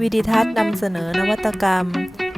วิดิทัศน์นำเสนอนวัตกรรม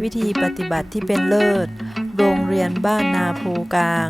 วิธีปฏิบัติที่เป็นเลิศ โรงเรียนบ้านนาโพกลาง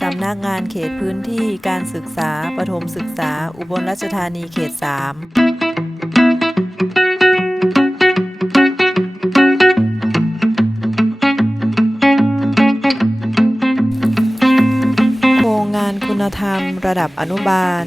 สำนักงานเขตพื้นที่การศึกษาประถมศึกษา อุบลราชธานีเขต3โครงงานคุณธรรมระดับอนุบาล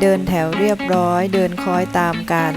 เดินแถวเรียบร้อย เดินคอยตามกัน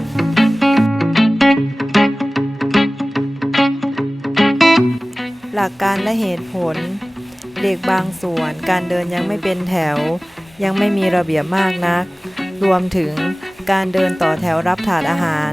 หลักการและเหตุผล เด็กบางส่วนการเดินยังไม่เป็นแถว ยังไม่มีระเบียบมากนัก รวมถึงการเดินต่อแถวรับถาดอาหาร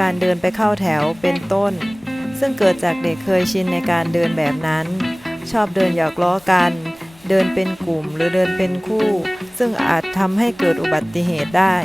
การเดินไปเข้าแถวเป็นต้น ซึ่งเกิดจากเด็กเคยชินในการเดินแบบนั้น ชอบเดินหยอกล้อกัน เดินเป็นกลุ่มหรือเดินเป็นคู่ ซึ่งอาจทำให้เกิดอุบัติเหตุได้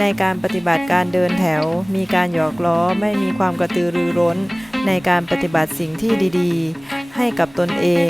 ในการปฏิบัติการเดินแถว มีการหยอกล้อไม่มีความกระตือรือร้น ในการปฏิบัติสิ่งที่ดีๆ ให้กับตนเอง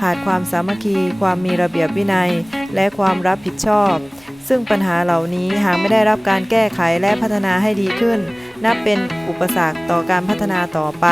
ขาดความสามัคคี ความมีระเบียบวินัย และความรับผิดชอบ ซึ่งปัญหาเหล่านี้หากไม่ได้รับการแก้ไขและพัฒนาให้ดีขึ้น นับเป็นอุปสรรคต่อการพัฒนาต่อไป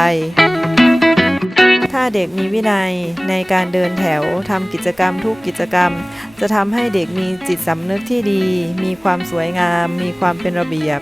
เด็กมีวินัยในการเดินแถวทำกิจกรรมทุกกิจกรรม จะทำให้เด็กมีจิตสำนึกที่ดี มีความสวยงาม มีความเป็นระเบียบ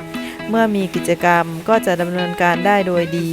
เมื่อมีกิจกรรมก็จะดำเนินการได้โดยดี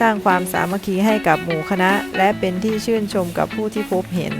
สร้างความสามัคคีให้กับหมู่คณะ และเป็นที่ชื่นชมกับผู้ที่พบเห็น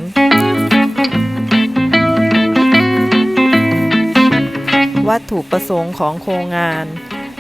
วัตถุประสงค์ของโครงงาน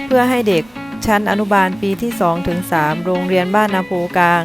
เพื่อให้เด็กชั้นอนุบาลปีที่2ถึง3โรงเรียนบ้านนาโพกลาง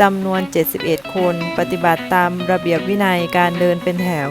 จำนวน 71 คน ปฏิบัติตามระเบียบวินัยการเดินเป็นแถว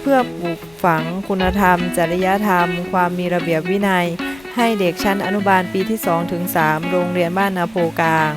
เพื่อปลูกฝังคุณธรรม จริยธรรม ความมีระเบียบวินัย ให้เด็กชั้นอนุบาลปีที่2ถึง3โรงเรียนบ้านนาโพกลาง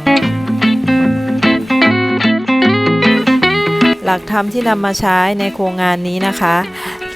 หลักธรรมที่นำมาใช้ในโครงงานนี้นะคะ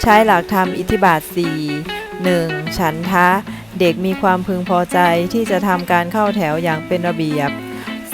ใช้หลักธรรมอิทธิบาท 4 1. ฉันทะ เด็กมีความพึงพอใจที่จะทำการเข้าแถวอย่างเป็นระเบียบ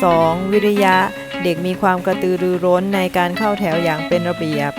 2. วิริยะ เด็กมีความกระตือรือร้นในการเข้าแถวอย่างเป็นระเบียบ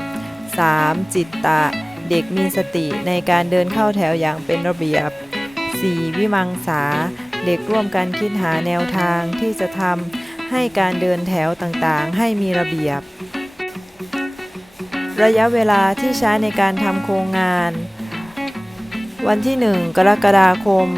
3. จิตตะ เด็กมีสติในการเดินเข้าแถวอย่างเป็นระเบียบ 4. วิมังสา เด็กร่วมกันคิดหาแนวทางที่จะทำให้การเดินแถวต่างๆ ให้มีระเบียบ ระยะเวลาที่ใช้ในการทำโครงงาน วันที่ 1 กรกฎาคม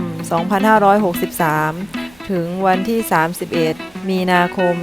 2563 ถึงวันที่ 31 มีนาคม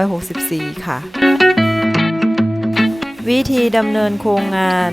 2564 ค่ะ วิธีดำเนินโครงงาน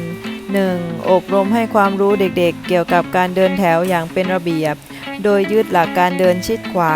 1. อบรมให้ความรู้เด็กๆ เกี่ยวกับการเดินแถวอย่างเป็นระเบียบ โดยยึดหลักการเดินชิดขวา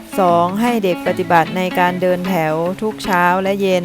2. ให้เด็กปฏิบัติในการเดินแถวทุกเช้าและเย็น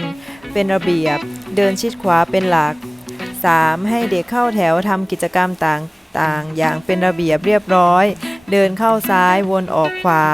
เป็นระเบียบ เดินชิดขวาเป็นหลัก 3. ให้เด็กเข้าแถวทำกิจกรรมต่างๆ อย่างเป็นระเบียบเรียบร้อย เดินเข้าซ้ายวนออกขวา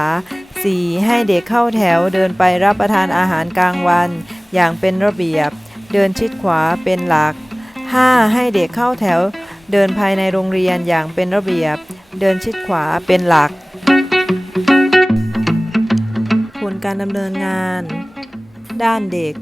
4. ให้เด็กเข้าแถวเดินไปรับประทานอาหารกลางวัน อย่างเป็นระเบียบ เดินชิดขวาเป็นหลัก 5. ให้เด็กเข้าแถว เดินภายในโรงเรียนอย่างเป็นระเบียบ เดินชิดขวาเป็นหลัก ผลการดำเนินงาน ด้านเด็ก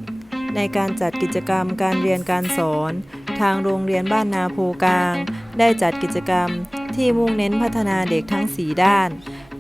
ในการจัดกิจกรรมการเรียนการสอน ทางโรงเรียนบ้านนาโพกลาง ได้จัดกิจกรรมที่มุ่งเน้นพัฒนาเด็กทั้ง 4 ด้าน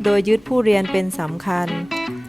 โดยยึดผู้เรียนเป็นสำคัญ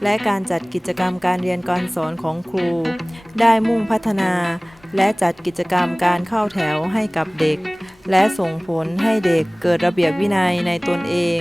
และการจัดกิจกรรมการเรียนการสอนของครู ได้มุ่งพัฒนา และจัดกิจกรรมการเข้าแถวให้กับเด็ก และส่งผลให้เด็กเกิดระเบียบวินัยในตนเอง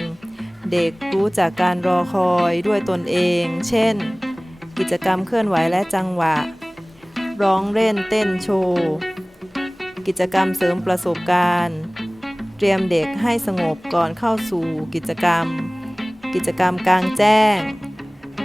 เด็กรู้จากการรอคอยด้วยตนเอง เช่น กิจกรรมเคลื่อนไหวและจังหวะ ร้องเล่นเต้นโชว์ กิจกรรมเสริมประสบการณ์ เตรียมเด็กให้สงบก่อนเข้าสู่กิจกรรม กิจกรรมกลางแจ้ง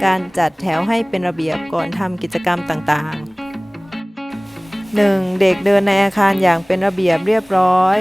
การจัดแถวให้เป็นระเบียบก่อนทำกิจกรรมต่างๆ 1. เด็กเดินในอาคารอย่างเป็นระเบียบเรียบร้อย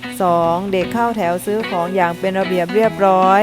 2. เด็กเข้าแถวซื้อของอย่างเป็นระเบียบเรียบร้อย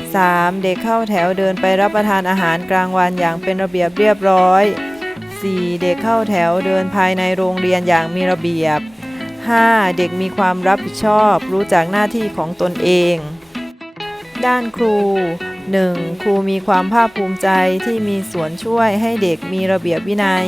3. เด็กเข้าแถวเดินไปรับประทานอาหารกลางวันอย่างเป็นระเบียบเรียบร้อย 4. เด็กเข้าแถวเดินภายในโรงเรียนอย่างมีระเบียบ 5. เด็กมีความรับผิดชอบ รู้จักหน้าที่ของตนเอง ด้านครู 1. ครูมีความภาคภูมิใจที่มีส่วนช่วยให้เด็กมีระเบียบวินัย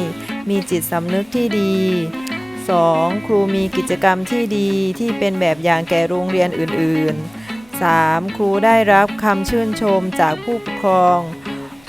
มีจิตสำนึกที่ดี 2. ครูมีกิจกรรมที่ดีที่เป็นแบบอย่างแก่โรงเรียนอื่น 3. ครูได้รับคำชื่นชมจากผู้ปกครอง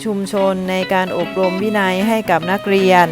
ชุมชนในการอบรมวินัยให้กับนักเรียน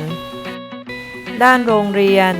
ด้านโรงเรียน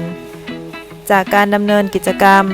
จากการดำเนินกิจกรรม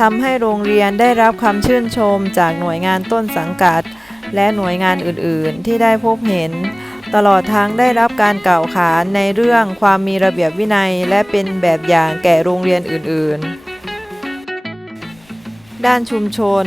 ทำให้โรงเรียนได้รับคำชื่นชมจากหน่วยงานต้นสังกัด และหน่วยงานอื่นๆ ที่ได้พบเห็น ตลอดทั้งได้รับการกล่าวขานในเรื่องความมีระเบียบวินัย และเป็นแบบอย่างแก่โรงเรียนอื่นๆ ด้านชุมชน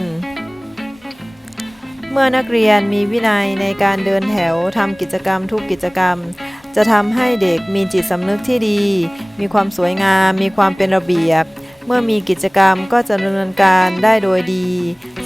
เมื่อนักเรียนมีวินัยในการเดินแถวทำกิจกรรมทุกกิจกรรม จะทำให้เด็กมีจิตสำนึกที่ดี มีความสวยงาม มีความเป็นระเบียบ เมื่อมีกิจกรรมก็จะดำเนินการได้โดยดี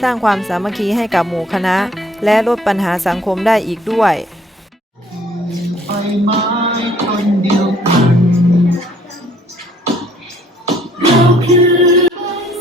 สร้างความสามัคคีให้กับหมู่คณะ และลดปัญหาสังคมได้อีกด้วยไฟไม้คนเดียวกัน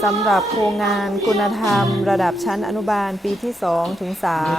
สำหรับโครงงานคุณธรรม ระดับชั้นอนุบาลปีที่ 2 ถึง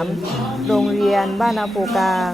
3 โรงเรียนบ้านนาโปกลาง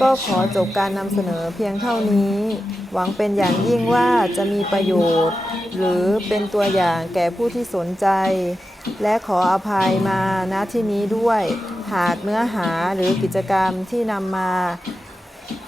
ก็ขอจบการนำเสนอเพียงเท่านี้ หวังเป็นอย่างยิ่งว่าจะมีประโยชน์ หรือเป็นตัวอย่างแก่ผู้ที่สนใจ และขออภัยมาณที่นี้ด้วย หากเนื้อหาหรือกิจกรรมที่นำมา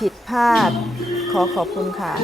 ผิดพลาด ขอขอบคุณค่ะ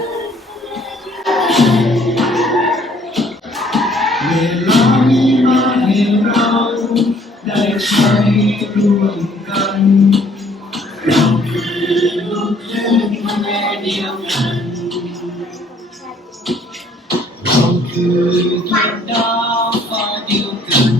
คือดวงดาวฟ้าเดียวกัน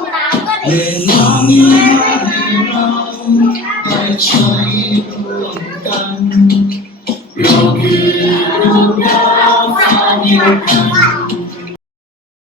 เวลานี้มา